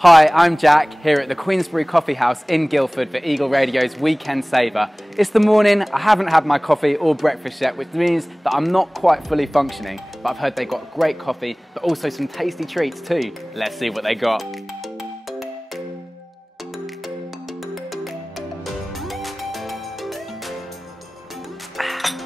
Hi, I'm Jack here at the Queensbury Coffee House in Guildford for Eagle Radio's Weekend Saver. It's the morning, I haven't had my coffee or breakfast yet, which means that I'm not quite fully functioning, but I've heard they've got great coffee, but also some tasty treats too. Let's see what they got.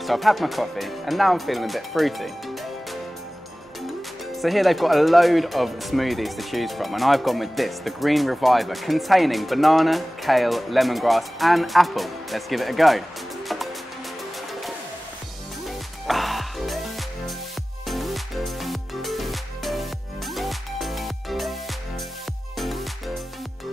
So I've had my coffee, and now I'm feeling a bit fruity. So here they've got a load of smoothies to choose from and I've gone with this, the Green Reviver, containing banana, kale, lemongrass and apple. Let's give it a go. Ah.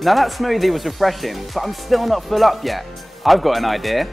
Now that smoothie was refreshing, but I'm still not full up yet. I've got an idea.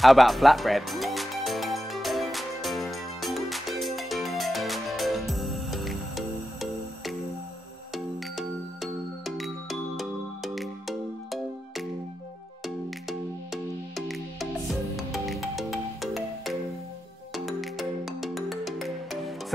How about flatbread?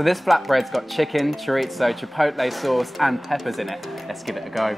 So this flatbread's got chicken, chorizo, chipotle sauce and peppers in it. Let's give it a go.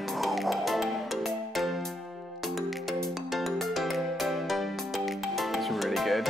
It's really good.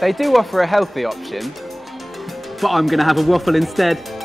They do offer a healthy option, but I'm gonna have a waffle instead.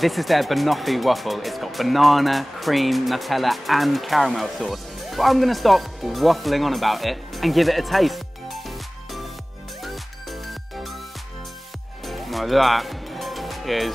This is their banoffee waffle. It's got banana, cream, Nutella and caramel sauce. But I'm gonna stop waffling on about it and give it a taste. Now that is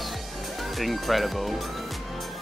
incredible.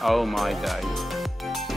Oh my days.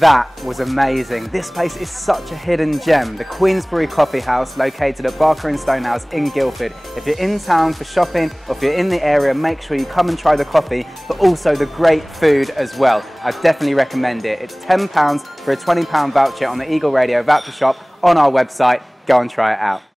That was amazing. This place is such a hidden gem. The Queensbury Coffee House, located at Barker and Stonehouse in Guildford. If you're in town for shopping or if you're in the area, make sure you come and try the coffee, but also the great food as well. I definitely recommend it. It's £10 for a £20 voucher on the Eagle Radio voucher shop on our website. Go and try it out.